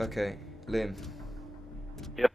Okay, Lim. Yep.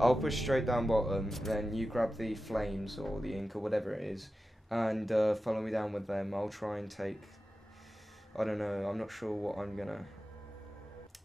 I'll push straight down bottom, then you grab the flames or the ink or whatever it is, and uh, follow me down with them. I'll try and take. I don't know. I'm not sure what I'm gonna.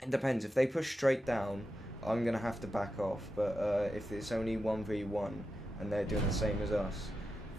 It depends. If they push straight down, I'm gonna have to back off. But uh, if it's only one v one and they're doing the same as us,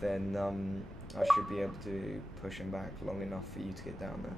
then um, I should be able to push them back long enough for you to get down there.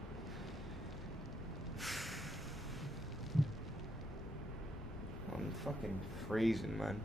Fucking freezing, man.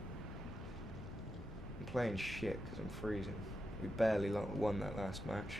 I'm playing shit because I'm freezing. We barely won that last match.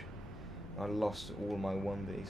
I lost all my 1Vs.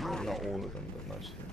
Well, not all of them, but most of them.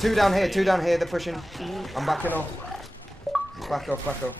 Two down here, two down here, they're pushing. I'm backing off. Back off, back off.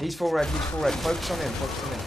He's full red, he's full red. Focus on him, focus on him.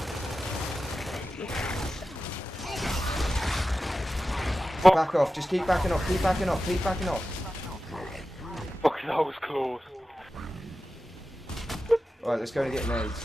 Fuck. Back off, just keep backing off, keep backing off, keep backing off. Fuck, that was close. Alright, let's go and get nades.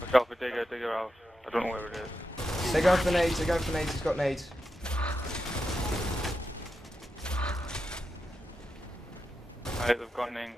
Watch out for Digger, Digger out. I don't know where it is. They're going for nades, they're going for nades, he's got nades. Right, they've got ink.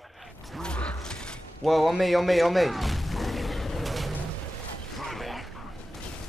Whoa, on me, on me, on me.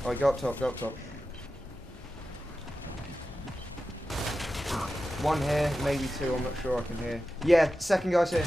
Alright, go up top, go up top. One here, maybe two, I'm not sure I can hear. Yeah, second guy's here.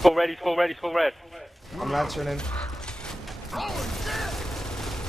Full he's full red, he's full red. I'm lancering him.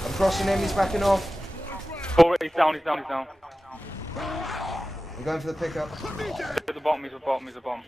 I'm crossing him, he's backing off. Full he's down, he's down, he's down. I'm going for the pickup. He's at the bottom, he's at the bottom, he's at the bottom.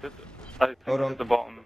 He's at the. I Hold on. at the bottom.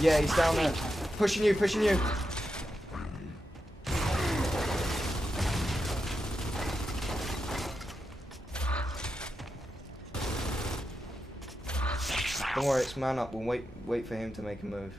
Yeah, he's down there. Pushing you, pushing you. Don't worry, it's man up. We'll wait, wait for him to make a move.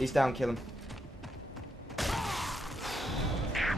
He's down, kill him.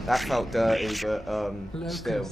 That felt dirty, but um, still,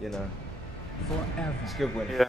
you know, Forever. it's a good win. Yeah.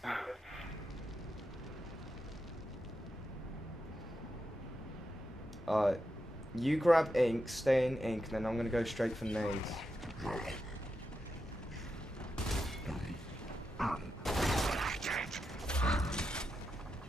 Alright. You grab ink, stay in ink, then I'm gonna go straight for nades.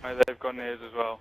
Right, they've got nades as well.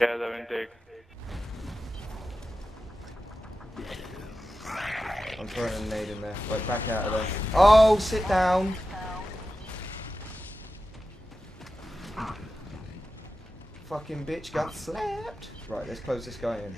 Yeah, they're in dig. I'm throwing a nade in there. Right, back out of there. Oh, sit down! Fucking bitch got slapped! Right, let's close this guy in.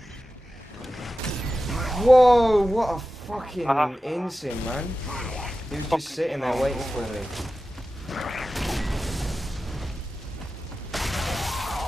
Whoa, what a fucking Uh-huh. insane, man. He was just sitting there waiting for me.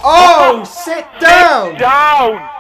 Oh, sit down! Sit Down!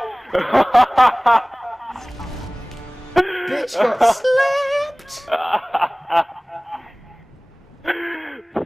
Bitch got slapped!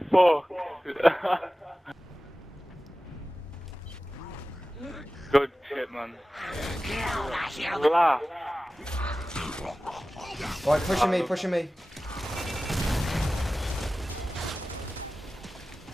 Fuck. Good shit, man. Laugh. Pushing me, pushing me.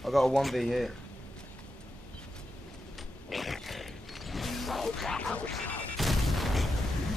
I got a 1v here.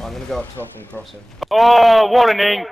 I'm gonna go up top and cross him. Oh, what an ink!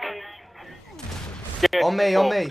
Get On me, on me!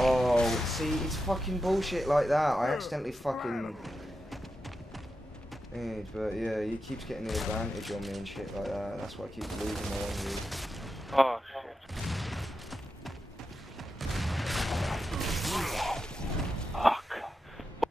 Oh, see, it's fucking bullshit like that. I accidentally fucking... But yeah, he keeps getting the advantage on me and shit like that. That's why I keep losing my 1v. Oh, shit. Fuck.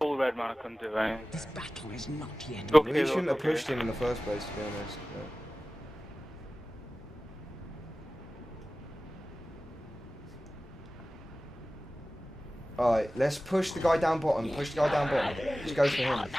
Full red man, I couldn't do anything. This battle is not yet. Okay, We shouldn't have pushed him in the first place, to be honest. But... Alright, let's push the guy down bottom. Push the guy down bottom. Just go for him.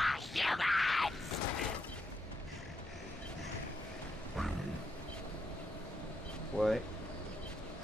Wait.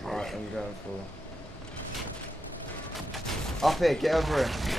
Right, I'm going for. Up here, get over here.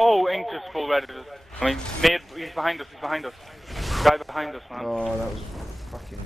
Oh, Ink just full red. I mean, mid, he's behind us, he's behind us. Guy behind us, man. Oh, that was fucking.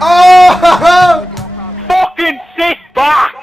Oh! Fucking sit back!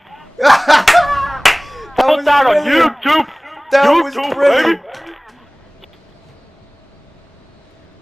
that Put that on. YouTube! That YouTube, was brilliant. baby!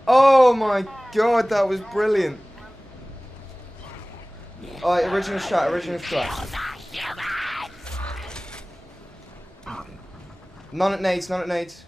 Oh my god, that was brilliant. Alright, original shot, original shot. None at nades, none at nades.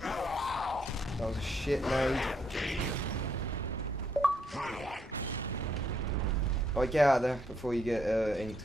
That was a shit nade. Alright, get out of there before you get uh, inked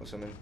or something.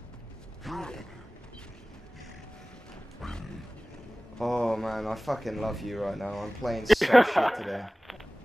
Oh man, I fucking love you right now. I'm playing so shit today.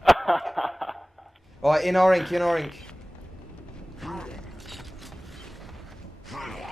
Alright, in our ink, in our ink.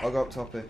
I'll go up top here.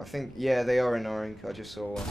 I think, yeah, they are in our ink. I just saw one.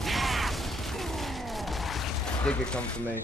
Digger come for me.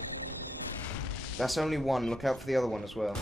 That's only one. Look out for the other one as well.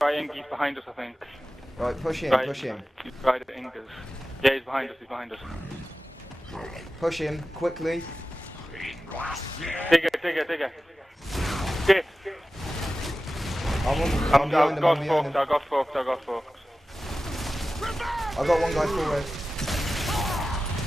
Right, he's behind us, I think. Right, push in, Right, push in. He's right at Ink is. Yeah, he's behind us, he's behind us. Push in, quickly. Take it, take it, take it. Shit! I'm, on, I'm, I'm behind I him, I'm got behind fucked. I got fucked, I got fucked. I got one guy forward.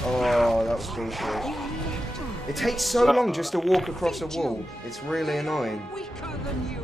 Oh, that was bullshit. It takes so long just to walk across a wall. It's really annoying. Weaker than you.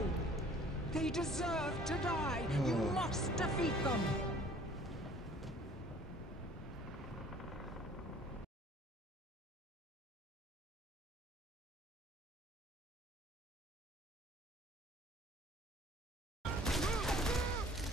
They deserve to die. You must defeat them.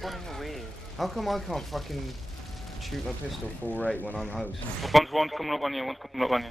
Running away. How come I can't fucking shoot my pistol full rate when I'm host? One's, one's coming up on you, one's coming up on you.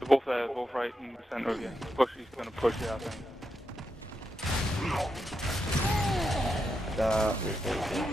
They're both there, both right in the centre of you. Push, he's gonna push you, I think. That was bullshit.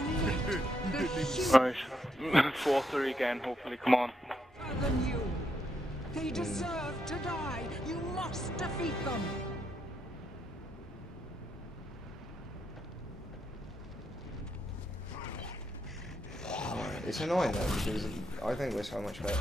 Right. 4-3 again, hopefully, come on. Weaker than you. They deserve to die. You must defeat them. It's annoying though because I think we're so much better.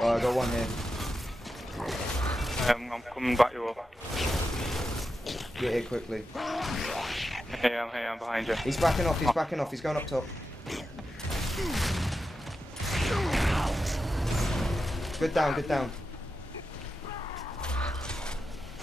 Oh, I got one here. Um, I'm coming back you up. Get here quickly. Hey, I'm hey, I'm behind you. He's backing off. He's backing off. He's going up top. Good down. Good down.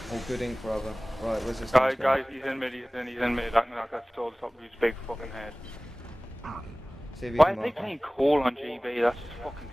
Oh, good ink, brother. Right, where's this? Guys, guy? guys, he's in mid, he's in, he's in mid. That, that, that's still the top of his big fucking head. See if Why are they playing call on GB? That's just fucking.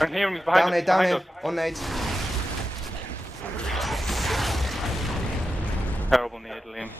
I can hear him, behind Down us, here, down here. On nades. Terrible need, Liam.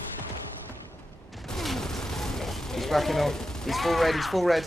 He's backing off. He's full red. He's full red.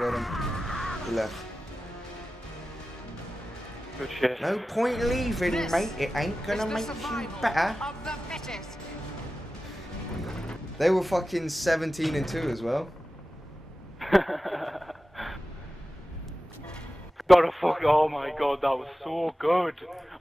Got him. He left. Good shit. No point leaving, mate. It ain't gonna make you better. The. They were fucking 17 and 2 as well. Gotta fuck. Oh my god, that was so good.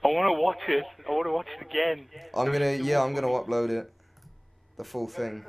I wanna watch it. I wanna watch it again. I'm gonna, yeah, I'm gonna upload it. The full thing.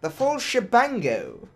The full shebango.